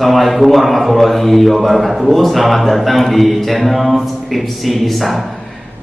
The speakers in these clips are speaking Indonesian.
Assalamualaikum warahmatullahi wabarakatuh. Selamat datang di channel Skripsi Bisa.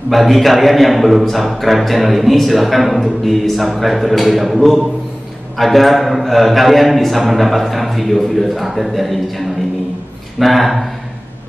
Bagi kalian yang belum subscribe channel ini, silahkan untuk di subscribe terlebih dahulu agar eh, kalian bisa mendapatkan video-video terupdate dari channel ini. Nah,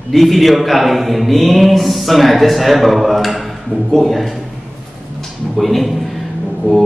di video kali ini sengaja saya bawa buku ya, buku ini, buku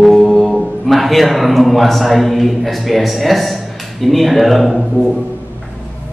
Mahir Menguasai SPSS. Ini adalah buku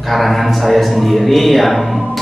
karangan saya sendiri yang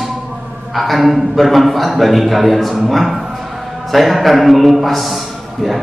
akan bermanfaat bagi kalian semua. Saya akan mengupas ya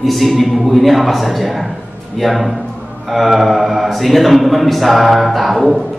isi di buku ini apa saja yang uh, sehingga teman-teman bisa tahu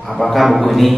apakah buku ini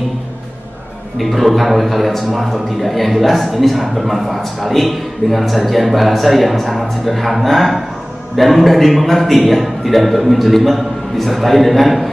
diperlukan oleh kalian semua atau tidak. Yang jelas ini sangat bermanfaat sekali dengan sajian bahasa yang sangat sederhana dan mudah dimengerti ya, tidak menjelimet disertai dengan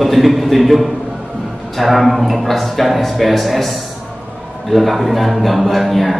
petunjuk-petunjuk uh, cara mengoperasikan SPSS dilengkapi dengan gambarnya.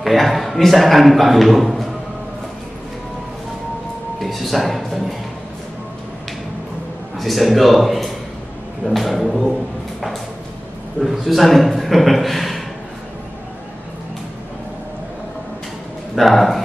Oke ya, ini saya akan buka dulu. Oke, susah ya bukanya. Masih segel. Kita buka dulu. Susah nih. nah,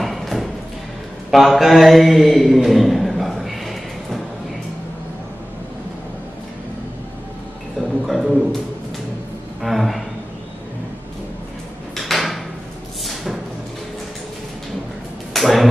pakai ini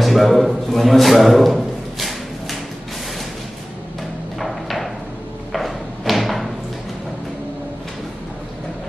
masih baru, semuanya masih baru.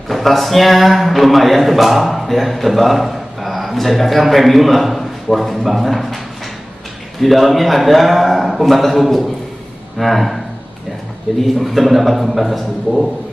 Kertasnya lumayan tebal, ya tebal. Nah, bisa dikatakan premium lah, worth it banget. Di dalamnya ada pembatas buku. Nah, ya, jadi teman-teman dapat pembatas buku.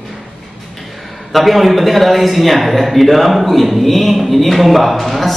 Tapi yang lebih penting adalah isinya ya. Di dalam buku ini, ini membahas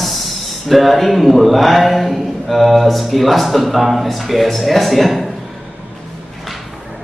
dari mulai uh, sekilas tentang SPSS ya.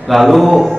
Lalu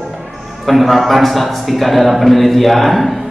penerapan statistika dalam penelitian,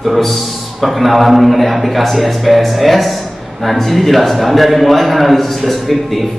terus perkenalan mengenai aplikasi SPSS. Nah, di sini dijelaskan dari mulai analisis deskriptif,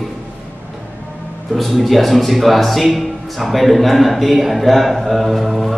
terus uji asumsi klasik sampai dengan nanti ada uh,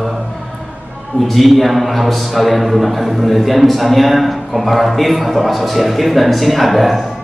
uji yang harus kalian gunakan di penelitian, misalnya komparatif atau asosiatif. Dan di sini ada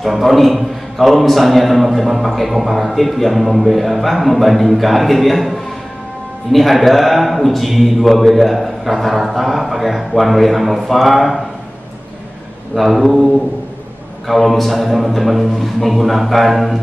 contoh nih, kalau misalnya teman-teman pakai komparatif yang membe apa, membandingkan gitu ya, ini ada uji dua beda rata-rata pakai one way ANOVA lalu kalau misalnya teman-teman menggunakan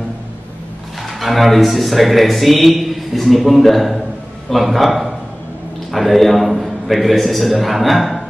analisis regresi di sini pun udah lengkap ada yang regresi sederhana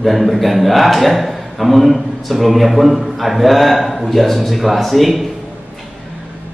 dan berganda ya. Namun sebelumnya pun ada uji asumsi klasik.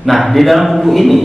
Nah di dalam buku ini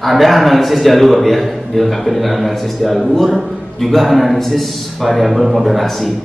ada analisis jalur ya. Dilengkapi dengan analisis jalur juga analisis variabel moderasi.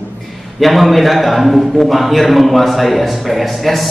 Yang membedakan buku mahir menguasai SPSS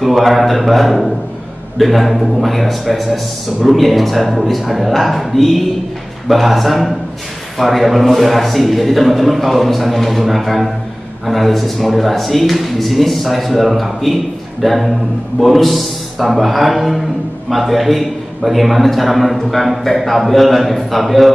keluaran terbaru dengan buku mahir SPSS sebelumnya yang saya tulis adalah di bahasan variabel moderasi jadi teman-teman kalau misalnya menggunakan analisis moderasi di sini saya sudah lengkapi dan bonus tambahan materi bagaimana cara menentukan T tabel dan F tabel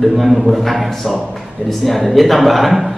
dengan menggunakan Excel. Jadi sini ada dia tambahan,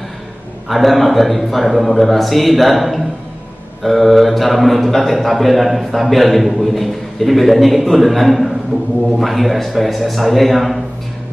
ada materi variabel moderasi dan e, cara menentukan T tabel dan F tabel di buku ini. Jadi bedanya itu dengan buku mahir SPSS saya yang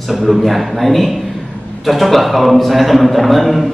sebelumnya. Nah ini cocok lah kalau misalnya teman-teman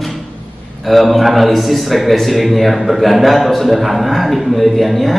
e, menganalisis regresi linear berganda atau sederhana di penelitiannya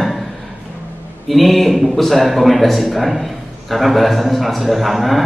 ini buku saya rekomendasikan karena bahasannya sangat sederhana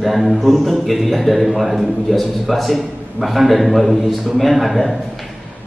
dan runtut gitu ya dari mulai uji asumsi klasik bahkan dari mulai uji instrumen ada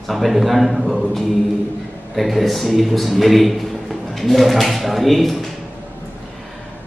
sampai dengan uh, uji regresi itu sendiri. Nah, ini lengkap sekali.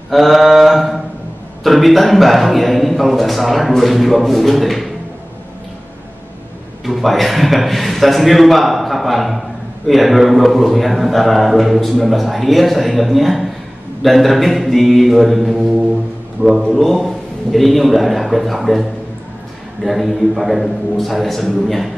Uh, terbitan baru ya ini kalau nggak salah 2020 deh. Lupa ya. Saya sendiri lupa kapan Oh iya 2020 ya antara 2019 akhir saya ingatnya dan terbit di 2020 jadi ini udah ada update-update daripada buku saya sebelumnya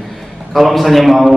kalau misalnya mau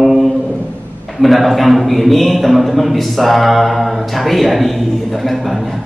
mendapatkan buku ini teman-teman bisa cari ya di internet banyak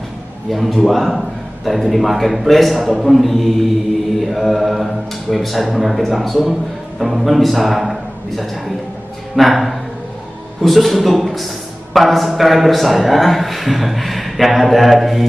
yang jual entah itu di marketplace ataupun di uh, website penerbit langsung teman-teman bisa bisa cari. Nah khusus untuk para subscriber saya yang ada di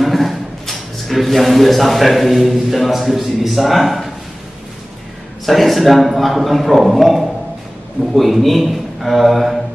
mana? Skripsi yang sudah subscribe di channel skripsi bisa. Saya sedang melakukan promo buku ini uh,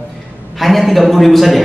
hanya 30.000 saja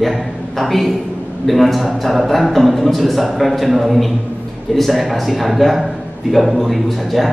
ya. Tapi dengan catatan teman-teman sudah subscribe channel ini. Jadi saya kasih harga 30.000 saja.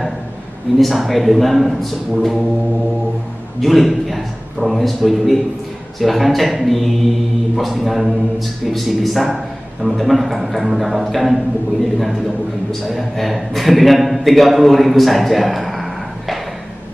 Ini sampai dengan 10 Juli ya. Promonya 10 Juli. Silahkan cek di postingan skripsi bisa. Teman-teman akan akan mendapatkan buku ini dengan 30.000 saya eh dengan 30.000 saja.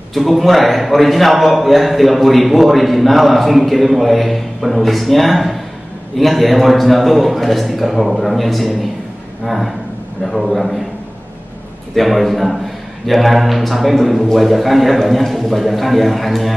Cukup murah ya. Original kok ya. 30.000 original langsung dikirim oleh penulisnya ingat ya yang original tuh ada stiker hologramnya di sini nih. Nah ada hologramnya. Itu yang original. Jangan sampai beli buku bajakan ya banyak buku bajakan yang hanya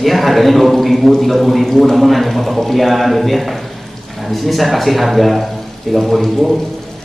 ya harganya dua puluh ribu tiga puluh ribu namun hanya fotokopian gitu ya. Nah di sini saya kasih harga tiga puluh ribu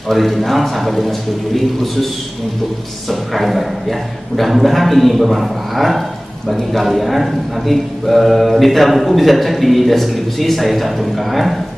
original sampai dengan 10 Juli khusus untuk subscriber ya. Mudah-mudahan ini bermanfaat bagi kalian nanti e, detail buku bisa cek di deskripsi saya cantumkan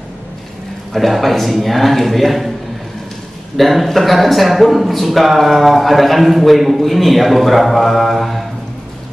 ada apa isinya gitu ya dan terkadang saya pun suka adakan giveaway buku ini ya beberapa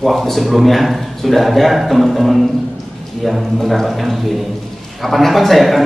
waktu sebelumnya sudah ada teman-teman yang mendapatkan buku ini. Kapan-kapan saya akan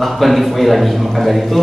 lakukan giveaway lagi. Maka dari itu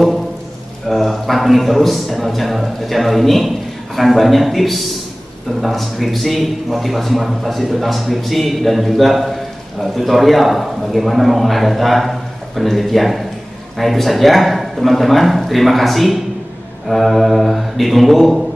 uh, pantengin terus channel-channel channel ini akan banyak tips tentang skripsi, motivasi-motivasi tentang skripsi dan juga uh, tutorial bagaimana mengolah data penelitian. Nah itu saja teman-teman. Terima kasih. Uh, ditunggu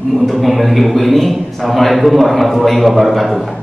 untuk memiliki buku ini. Assalamualaikum warahmatullahi wabarakatuh.